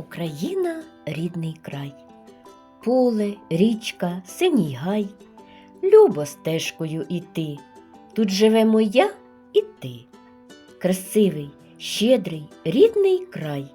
Україна рідний край, поле, річка, синій гай, любо стежкою іти. Тут живемо я і ти. Красивий, щедрий, рідний край,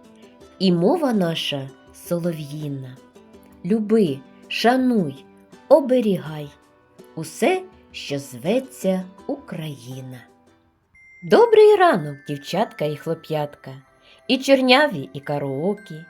і мова наша солов'їна. Люби, шануй, оберігай усе, що зветься Україна. Добрий ранок, дівчатка і хлоп'ятка, і чорняві, і кароокі,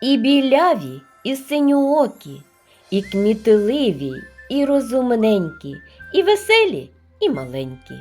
і біляві, і синьоокі, і кмітливі, і розумненькі, і веселі, і маленькі.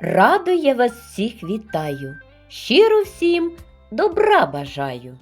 Радо я вас всіх вітаю, щиро всім добра бажаю.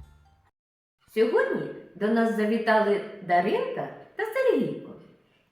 Сьогодні до нас завітали Даринка та Сергійко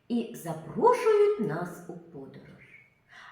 і запрошують нас у подорож.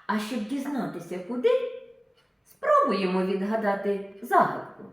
А щоб дізнатися куди, спробуємо відгадати загадку.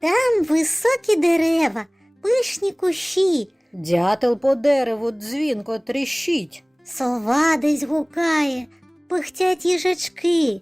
Там високі дерева, пишні кущі, Дятел по дереву дзвінко тріщить, сова десь гукає, пихтять їжачки.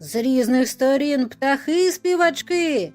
з різних сторін птахи співачки.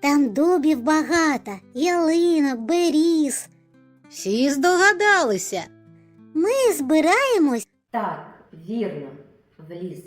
Там дубів багато, ялинок, беріз. Всі здогадалися. Ми збираємось. Так, вірно, в ліс.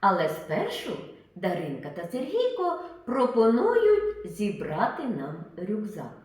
Але спершу Даринка та Сергійко пропонують зібрати нам рюкзак.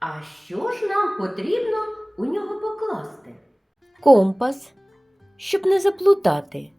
А що ж нам потрібно у нього покласти? Компас, щоб не заплутати,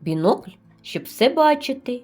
бінокль, щоб все бачити,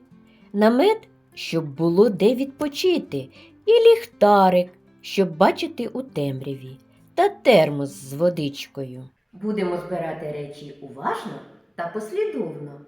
намет, щоб було де відпочити, і ліхтарик, щоб бачити у темряві, та термос з водичкою. Будемо збирати речі уважно та послідовно.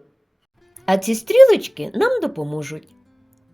А ці стрілочки нам допоможуть.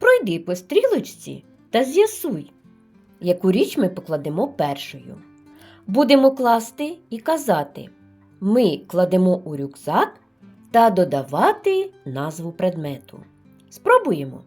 Пройди по стрілочці та з'ясуй, яку річ ми покладемо першою. Будемо класти і казати: ми кладемо у рюкзак та додавати назву предмету. Спробуємо.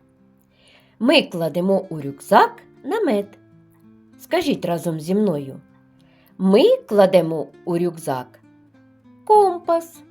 Ми кладемо у рюкзак намет. Скажіть разом зі мною. Ми кладемо у рюкзак компас.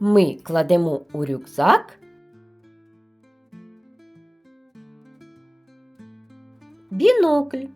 Ми кладемо у рюкзак бінокль.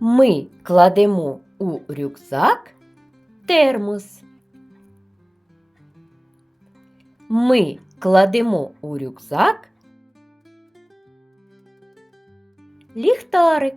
Ми кладемо у рюкзак термос. Ми кладемо у рюкзак ліхтарик.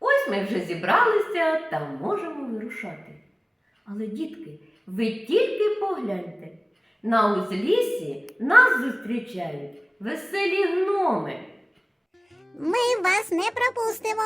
Ось ми вже зібралися та можемо вирушати. Але, дітки, ви тільки погляньте. На узліссі нас зустрічають веселі гноми. Ми вас не пропустимо.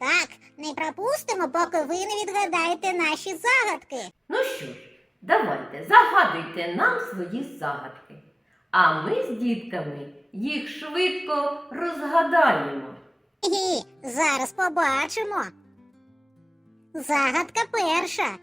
Так, не пропустимо, поки ви не відгадаєте наші загадки. Ну що ж, давайте загадуйте нам свої загадки. А ми з дітками їх швидко розгадаємо. Гі, зараз побачимо. Загадка перша.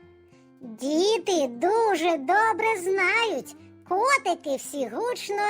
Діти дуже добре знають. Котики всі гучно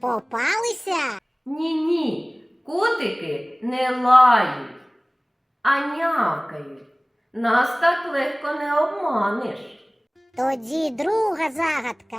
попалися. Ні-ні, котики не лають, а нявкають. Нас так легко не обманеш. Тоді друга загадка.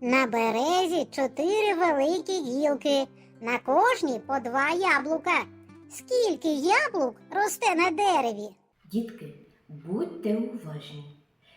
На березі чотири великі гілки, на кожній по два яблука. Скільки яблук росте на дереві? Дітки, будьте уважні.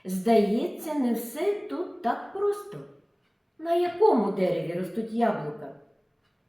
Здається, не все тут так просто. На якому дереві ростуть яблука?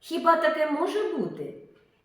Хіба таке може бути?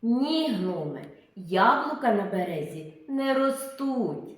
Ні, гноме, яблука на березі не ростуть.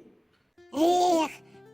Ех,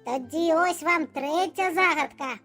тоді ось вам третя загадка.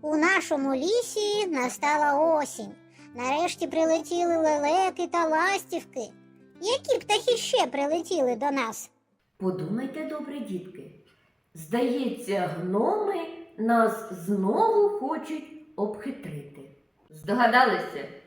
У нашому лісі настала осінь. Нарешті прилетіли лелеки та ластівки. Які птахи ще прилетіли до нас? Подумайте, добре, дітки. Здається, гноми нас знову хочуть обхитрити. Здогадалися?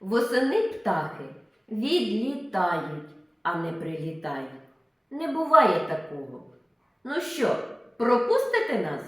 Восени птахи відлітають, а не прилітають. Не буває такого. Ну що, пропустите нас?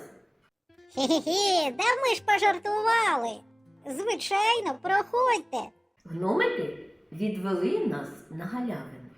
Хе-хе-хе, да ми ж пожартували. Звичайно, проходьте. Гномики відвели нас на галявину,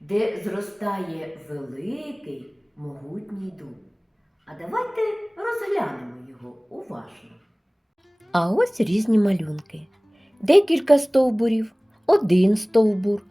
де зростає великий могутній дуб. А давайте розглянемо його уважно. А ось різні малюнки. Декілька стовбурів, один стовбур,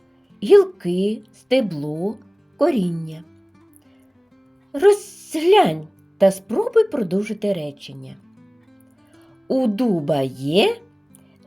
гілки, стебло, коріння. Розглянь та спробуй продовжити речення. У дуба є,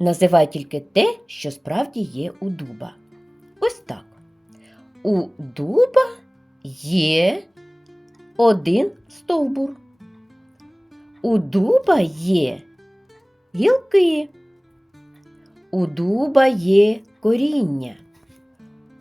називай тільки те, що справді є у дуба. Ось так. У дуба є один стовбур. У дуба є гілки. У дуба є коріння.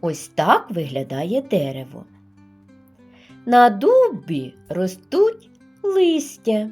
Ось так виглядає дерево. На дубі ростуть листя,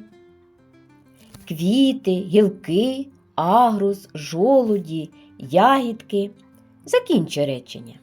квіти, гілки, агрус, жолуді, ягідки. Закінчу речення.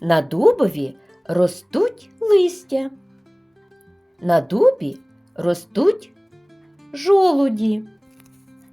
На дубові ростуть листя. На дубі ростуть жолуді.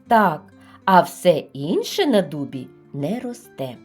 Так, а все інше на дубі не росте.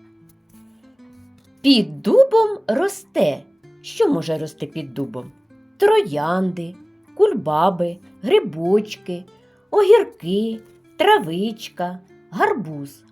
Під дубом росте. Що може рости під дубом? Троянди, кульбаби, грибочки, огірки, травичка, гарбуз.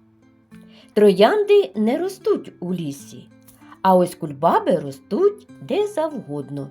Троянди не ростуть у лісі, а ось кульбаби ростуть де завгодно.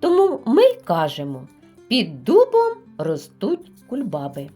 Тому ми кажемо, під дубом ростуть кульбаби.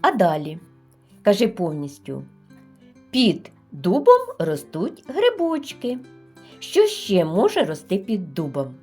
А далі кажи повністю. Під дубом ростуть грибочки. Що ще може рости під дубом?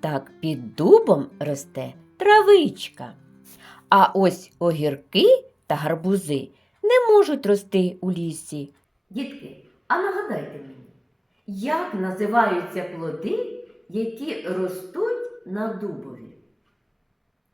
Так, під дубом росте травичка. А ось огірки та гарбузи не можуть рости у лісі. Дітки, а нагадайте мені, як називаються плоди, які ростуть на дубові?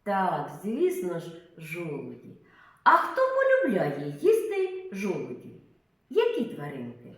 Так, звісно ж, жолуді. А хто полюбляє їсти жолуді? Які тваринки?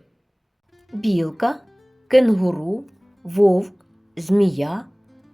Білка, кенгуру, вовк, змія,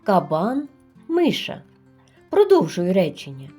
кабан, миша. Продовжую речення.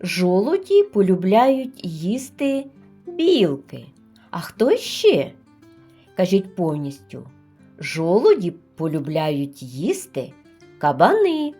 Жолуді полюбляють їсти білки. А хто ще? Кажіть повністю. Жолуді полюбляють їсти кабани.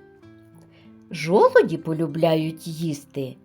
Жолуді полюбляють їсти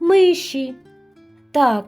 миші. Так,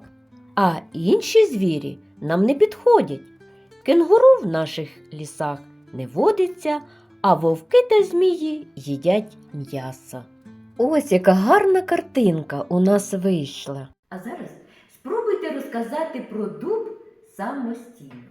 а інші звірі нам не підходять. Кенгуру в наших лісах не водиться, а вовки та змії їдять м'ясо. Ось яка гарна картинка у нас вийшла. А зараз спробуйте розказати про дуб самостійно.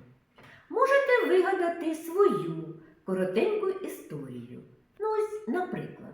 Можете вигадати свою коротеньку історію. Ну ось, наприклад.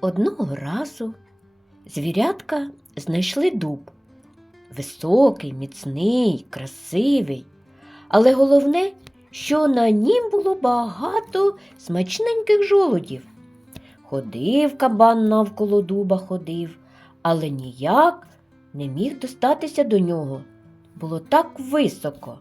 Одного разу звірятка знайшли дуб. Високий, міцний, красивий. Але головне, що на нім було багато смачненьких жолудів. Ходив кабан навколо дуба ходив, але ніяк не міг достатися до нього. Було так високо.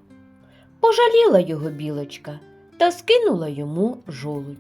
Пожаліла його білочка та скинула йому жолудь.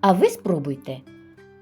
А ви спробуйте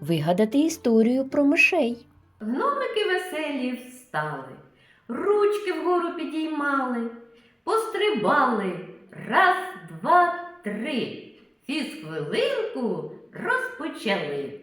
вигадати історію про мишей. Гномики веселі встали, ручки вгору підіймали, пострибали. Раз, два, три. Фізхвилинку розпочали.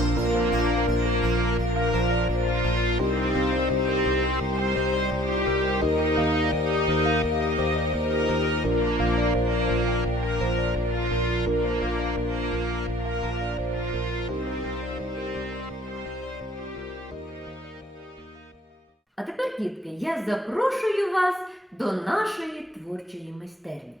Я запрошую вас до нашої творчої майстерні,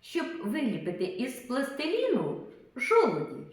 щоб виліпити із пластиліну жолуді.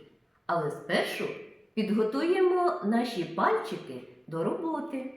Але спершу підготуємо наші пальчики до роботи.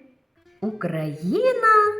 Україна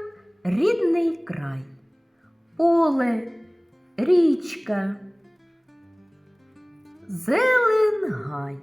рідний край, поле, річка, зелен гай.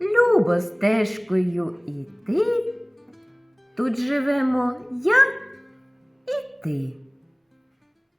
любо стежкою іти. Тут живемо я і ти.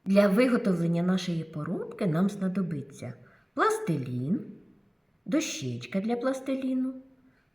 Для виготовлення нашої поробки нам знадобиться пластилін, дощечка для пластиліну,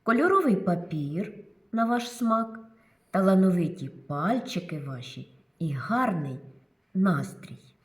кольоровий папір на ваш смак, талановиті пальчики ваші і гарний настрій.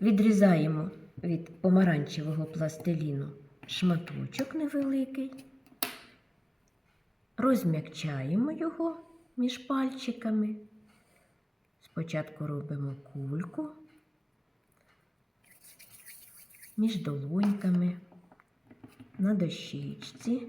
Відрізаємо від помаранчевого пластиліну шматочок невеликий, розм'якчаємо його між пальчиками. Спочатку робимо кульку між долоньками на дощечці,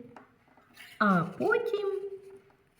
а потім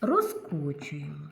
розкочуємо.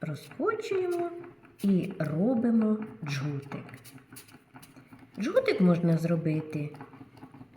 Розкочуємо і робимо джгутик. Джгутик можна зробити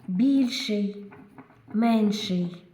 більший, менший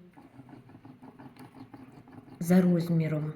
за розміром.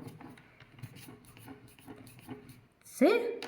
Це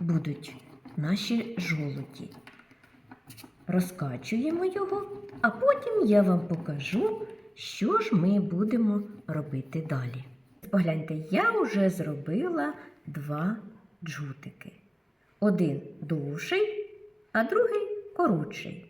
будуть наші жолуді. Розкачуємо його, а потім я вам покажу, що ж ми будемо робити далі. Погляньте, я вже зробила два джутики. Один довший, а другий коротший.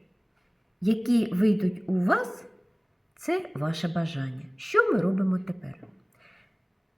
Які вийдуть у вас, це ваше бажання. Що ми робимо тепер?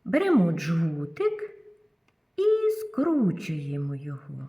Беремо джгутик і скручуємо його.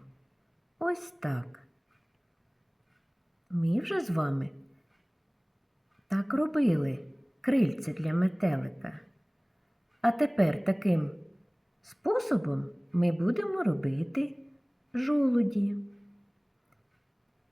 Ось так. Ми вже з вами так робили крильце для метелика. А тепер таким способом ми будемо робити жолуді.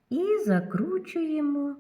І закручуємо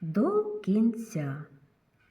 до кінця.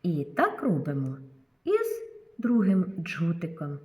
І так робимо із другим джгутиком.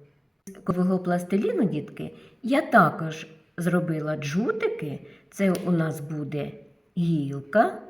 З кового пластиліну, дітки, я також зробила джгутики. Це у нас буде гілка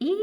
і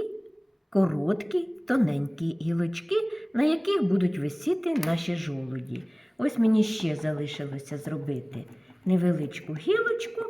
короткі, тоненькі гілочки, на яких будуть висіти наші жолуді. Ось мені ще залишилося зробити невеличку гілочку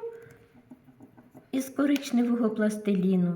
із коричневого пластиліну.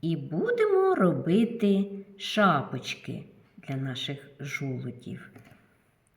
І будемо робити шапочки для наших жолудів.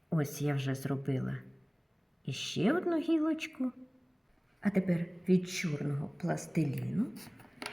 Ось я вже зробила іще одну гілочку. А тепер від чорного пластиліну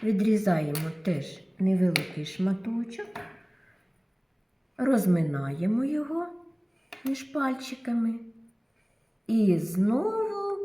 відрізаємо теж невеликий шматочок, розминаємо його між пальчиками і знову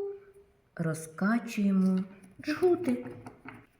розкачуємо джгутик.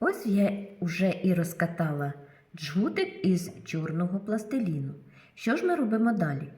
Ось я вже і розкатала джгутик із чорного пластиліну. Що ж ми робимо далі?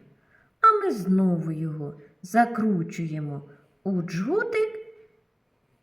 А ми знову його закручуємо у джгутик,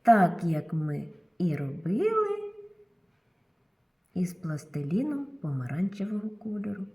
так як ми і робили із пластиліном помаранчевого кольору.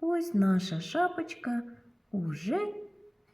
Ось наша шапочка уже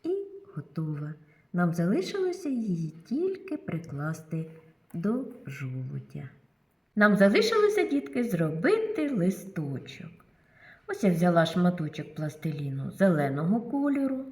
і готова. Нам залишилося її тільки прикласти до жолудя. Нам залишилося, дітки, зробити листочок. Ось я взяла шматочок пластиліну зеленого кольору,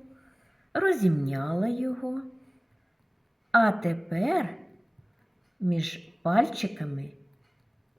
розімняла його. А тепер між пальчиками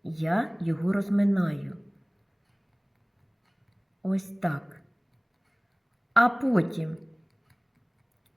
я його розминаю. Ось так. А потім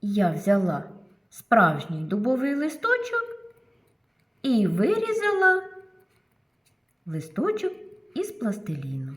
я взяла справжній дубовий листочок і вирізала листочок із пластиліну.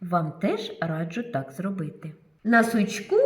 Вам теж раджу так зробити. На сучку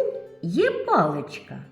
є паличка,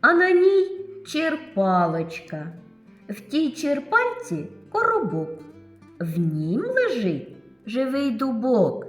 а на ній черпалочка. В тій черпальці коробок. В нім лежить живий дубок.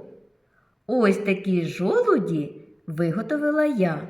Ось такі жолуді виготовила я.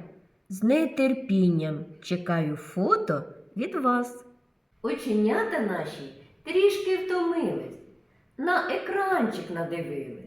З нетерпінням чекаю фото від вас. Оченята наші трішки втомились, на екранчик надивились.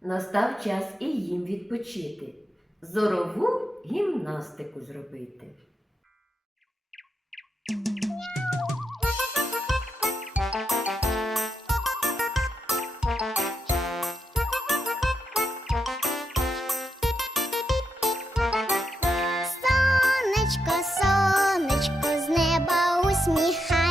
Настав час і їм відпочити, зорову гімнастику зробити.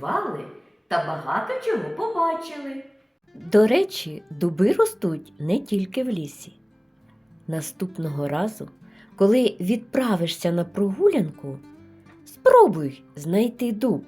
Помандрували та багато чого побачили. До речі, дуби ростуть не тільки в лісі. Наступного разу, коли відправишся на прогулянку, спробуй знайти дуб,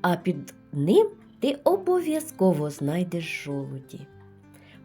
а під ним ти обов'язково знайдеш жолуді.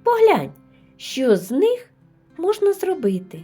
Поглянь, що з них можна зробити.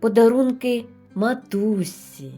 Подарунки матусі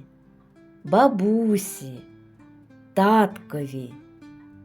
бабусі, таткові.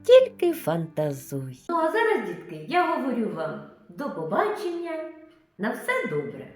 Тільки фантазуй. Ну а зараз, дітки, я говорю вам до побачення. На все добре.